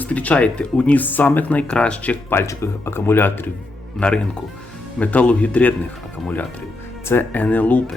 зустрічаєте одні з самих найкращих пальчикових акумуляторів на ринку металогідридних акумуляторів. Це Енелупи.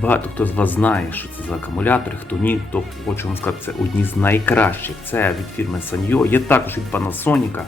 Багато хто з вас знає, що це за акумулятори, хто ні, то хочу вам сказати, це одні з найкращих. Це від фірми Sanyo, є також від Panasonic.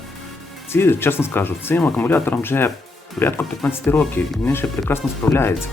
Ці, чесно скажу, цим акумуляторам вже порядку 15 років і вони ще прекрасно справляються.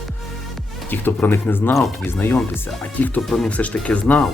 Ті, хто про них не знав, тоді знайомтеся, а ті, хто про них все ж таки знав,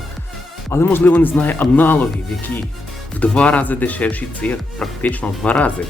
але можливо не знає аналогів, які в два рази дешевші цих, практично в два рази,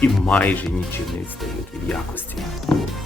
і майже нічим не відстають від якості.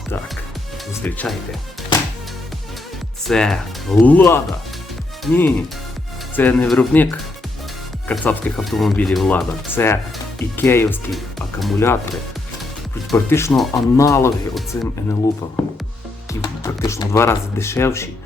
Так, зустрічайте. Це Лада. Ні, це не виробник кацапських автомобілів Лада. Це ікеївські акумулятори. Практично аналоги оцим Енелупам. Які практично в два рази дешевші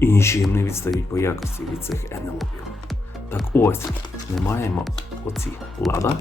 і нічим не відстають по якості від цих Енелупів. Так ось, ми маємо оці Лада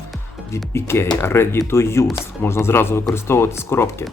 від IKEA Ready to Use. Можна зразу використовувати з коробки.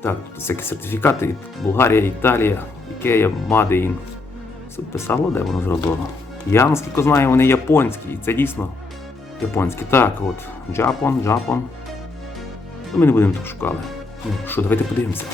Так, всякі сертифікати Болгарія, Італія, Ікея, Made in. Це писало, де воно зроблено. Я наскільки знаю, вони японські, і це дійсно японські. Так, от, Japan, Japan. Ну, ми не будемо тут шукали. Ну, що, давайте подивимося.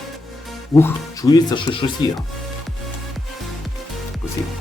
Ух, чується, що щось є.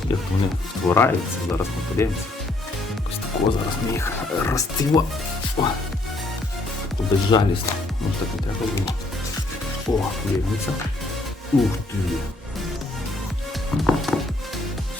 Як вони створаються, зараз ми подивимося. Ось такого зараз ми їх розтіва. О, таку безжалість. Може так не треба було. О, дивіться. Ух ти.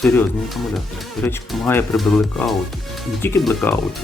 Серйозний акумулятор. До речі, допомагає при блекауті. Не тільки блекауті.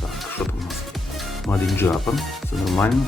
Так, що там у нас? Made in Japan. Це нормально.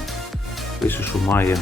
Пише, що має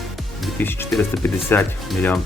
2450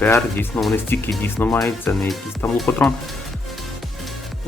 мА. Дійсно, вони стільки дійсно мають, це не якийсь там лопатрон.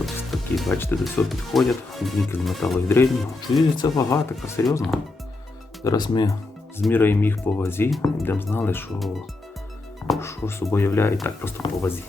Ось такі, бачите, до цього підходять. Нікель металогідридні. Чую, це вага така серйозна. Зараз ми зміряємо їх по вазі, будемо знали, що, що собою так просто по вазі.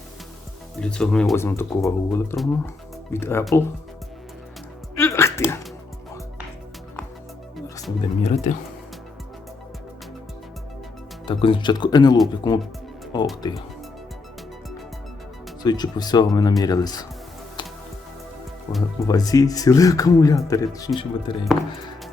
Для цього ми візьмемо таку вагу електронну від Apple. Ах ти! Зараз ми будемо міряти. Так, ось спочатку НЛО, якому. Ох ти. Судячи по всього, ми намірялись. У вазі сіли акумулятори, точніше батарейки.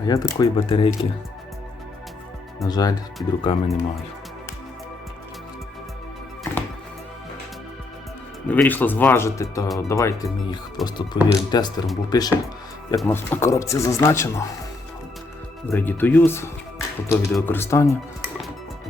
А я такої батарейки, на жаль, під руками не маю. Не вийшло зважити, то давайте ми їх просто провіримо тестером, бо пише, як у нас на коробці зазначено. Ready to use, готові до використання.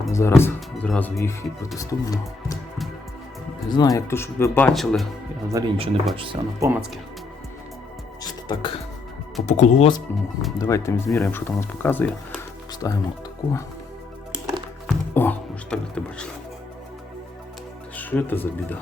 Ми зараз зразу їх і протестуємо. Не знаю, як то, щоб ви бачили, я взагалі нічого не бачу, все на помацки. Так по. Давайте зміряємо, що там нас показує. Поставимо таку. О, може так би ти бачили. Що це за біда?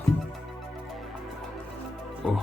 О.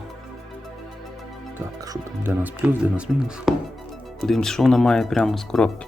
Так, що там, де нас плюс, де нас мінус? Подивимось, що вона має прямо з коробки.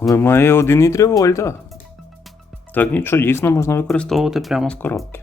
Але має 1,3 вольта. Так нічого дійсно можна використовувати прямо з коробки.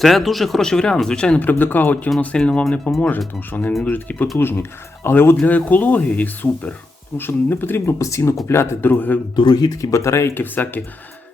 Це дуже хороший варіант. Звичайно, при блекауті воно сильно вам не поможе, тому що вони не дуже такі потужні. Але от для екології супер. Тому що не потрібно постійно купляти дорогі, дорогі такі батарейки, всякі,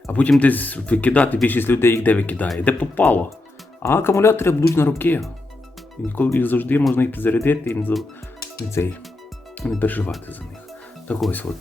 а потім десь викидати. Більшість людей їх де викидає, де попало. А акумулятори будуть на роки. І ніколи їх завжди можна їх підзарядити і не, цей, не переживати за них. Так ось от.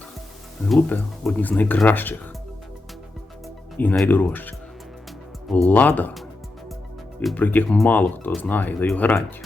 Глупе одні з найкращих і найдорожчих. Лада, про яких мало хто знає, даю гарантію.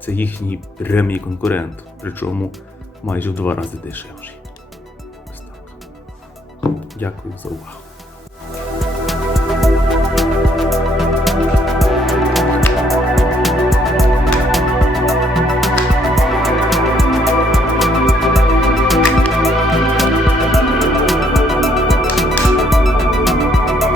Це їхній прямий конкурент, причому майже в два рази дешевший. Ось так. Дякую за увагу.